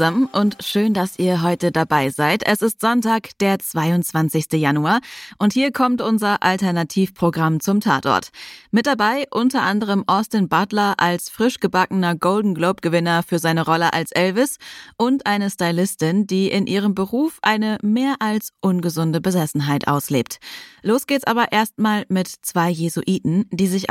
Zusammen und schön, dass ihr heute dabei seid. Es ist Sonntag, der 22. Januar und hier kommt unser Alternativprogramm zum Tatort. Mit dabei unter anderem Austin Butler als frisch gebackener Golden Globe Gewinner für seine Rolle als Elvis und eine Stylistin, die in ihrem Beruf eine mehr als ungesunde Besessenheit auslebt. Los geht's aber erstmal mit zwei Jesuiten, die sich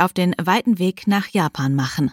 auf den weiten Weg nach Japan machen.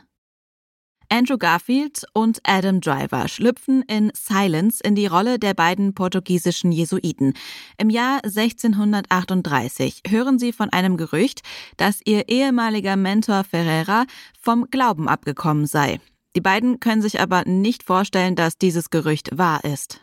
Andrew Garfield und Adam Driver schlüpfen in Silence in die Rolle der beiden portugiesischen Jesuiten. Im Jahr 1638 hören sie von einem Gerücht, dass ihr ehemaliger Mentor Ferreira vom Glauben abgekommen sei. Die beiden können sich aber nicht vorstellen, dass dieses Gerücht wahr ist.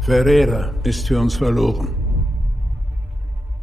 Ferreira ist für uns verloren.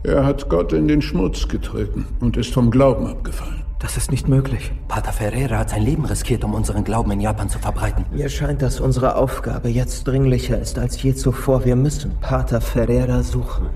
Er hat Gott in den Schmutz getreten und ist vom Glauben abgefallen. Das ist nicht möglich. Pater Ferreira hat sein Leben riskiert, um unseren Glauben in Japan zu verbreiten. Mir scheint, dass unsere Aufgabe jetzt dringlicher ist als je zuvor. Wir müssen Pater Ferreira suchen.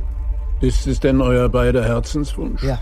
Ist es denn euer beider Herzenswunsch? Ja.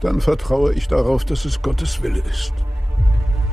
Dann vertraue ich darauf, dass es Gottes Wille ist.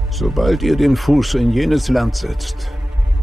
Sobald ihr den Fuß in jenes Land setzt,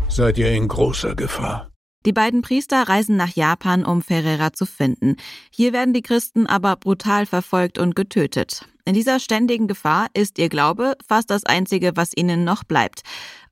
seid ihr in großer Gefahr. Die beiden Priester reisen nach Japan, um Ferreira zu finden. Hier werden die Christen aber brutal verfolgt und getötet. In dieser ständigen Gefahr ist ihr Glaube fast das Einzige, was ihnen noch bleibt.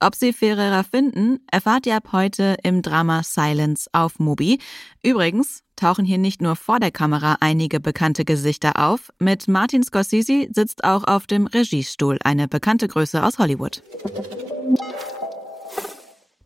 Ob sie Ferreira finden, erfahrt ihr ab heute im Drama Silence auf Mubi. Übrigens tauchen hier nicht nur vor der Kamera einige bekannte Gesichter auf. Mit Martin Scorsese sitzt auch auf dem Regiestuhl eine bekannte Größe aus Hollywood.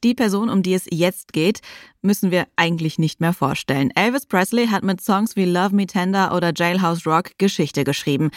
Die Person, um die es jetzt geht, müssen wir eigentlich nicht mehr vorstellen. Elvis Presley hat mit Songs wie Love Me Tender oder Jailhouse Rock Geschichte geschrieben.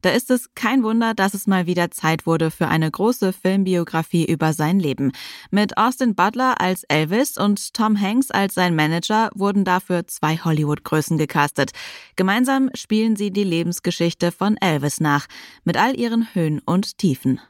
Da ist es kein Wunder, dass es mal wieder Zeit wurde für eine große Filmbiografie über sein Leben. Mit Austin Butler als Elvis und Tom Hanks als sein Manager wurden dafür zwei Hollywood-Größen gecastet. Gemeinsam spielen sie die Lebensgeschichte von Elvis nach, mit all ihren Höhen und Tiefen.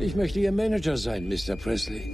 Ich möchte Ihr Manager sein, Mr. Presley.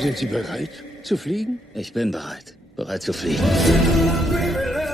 Sind Sie bereit zu fliegen? Ich bin bereit. Bereit zu fliegen.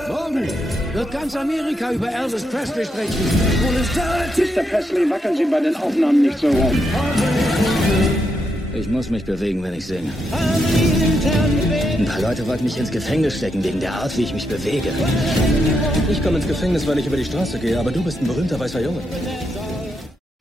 Morgen wird ganz Amerika über Elvis Presley sprechen. Mr. Presley, wackeln Sie bei den Aufnahmen nicht so rum. Ich muss mich bewegen, wenn ich singe. Ein paar Leute wollten mich ins Gefängnis stecken wegen der Art, wie ich mich bewege. Ich komme ins Gefängnis, weil ich über die Straße gehe, aber du bist ein berühmter weißer Junge.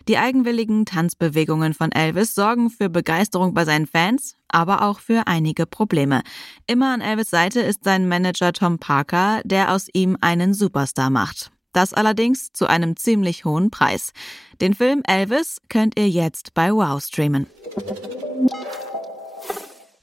Die eigenwilligen Tanzbewegungen von Elvis sorgen für Begeisterung bei seinen Fans, aber auch für einige Probleme. Immer an Elvis Seite ist sein Manager Tom Parker, der aus ihm einen Superstar macht. Das allerdings zu einem ziemlich hohen Preis. Den Film Elvis könnt ihr jetzt bei Wow streamen.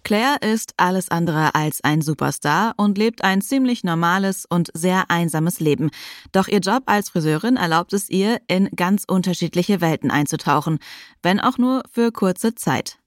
Claire ist alles andere als ein Superstar und lebt ein ziemlich normales und sehr einsames Leben. Doch ihr Job als Friseurin erlaubt es ihr, in ganz unterschiedliche Welten einzutauchen, wenn auch nur für kurze Zeit.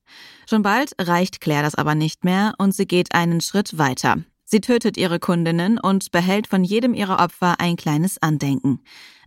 Schon bald reicht Claire das aber nicht mehr und sie geht einen Schritt weiter. Sie tötet ihre Kundinnen und behält von jedem ihrer Opfer ein kleines Andenken.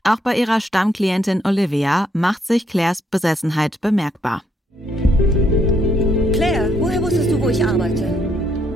Auch bei ihrer Stammklientin Olivia macht sich Claires Besessenheit bemerkbar. Claire, woher wusstest du, wo ich arbeite?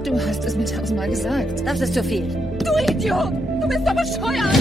Du hast es mir tausendmal gesagt. Das ist zu viel. Du Idiot! Du bist doch bescheuert!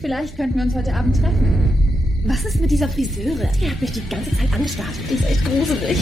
Vielleicht könnten wir uns heute Abend treffen. Was ist mit dieser Friseure? Die hat mich die ganze Zeit angestarrt. Die ist echt gruselig.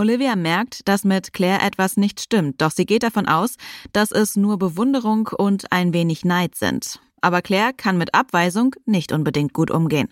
Olivia merkt, dass mit Claire etwas nicht stimmt, doch sie geht davon aus, dass es nur Bewunderung und ein wenig Neid sind. Aber Claire kann mit Abweisung nicht unbedingt gut umgehen.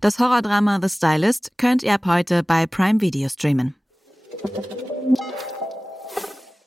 Das Horrordrama The Stylist könnt ihr ab heute bei Prime Video streamen.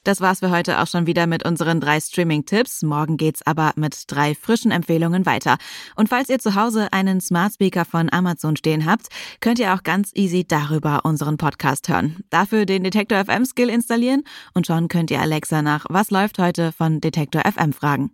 Das war's für heute auch schon wieder mit unseren drei Streaming-Tipps. Morgen geht's aber mit drei frischen Empfehlungen weiter. Und falls ihr zu Hause einen Smart Speaker von Amazon stehen habt, könnt ihr auch ganz easy darüber unseren Podcast hören. Dafür den Detektor FM Skill installieren und schon könnt ihr Alexa nach Was läuft heute von Detektor FM fragen.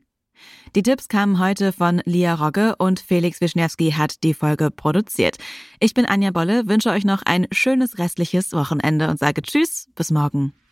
Die Tipps kamen heute von Lia Rogge und Felix Wischniewski hat die Folge produziert. Ich bin Anja Bolle, wünsche euch noch ein schönes restliches Wochenende und sage Tschüss, bis morgen.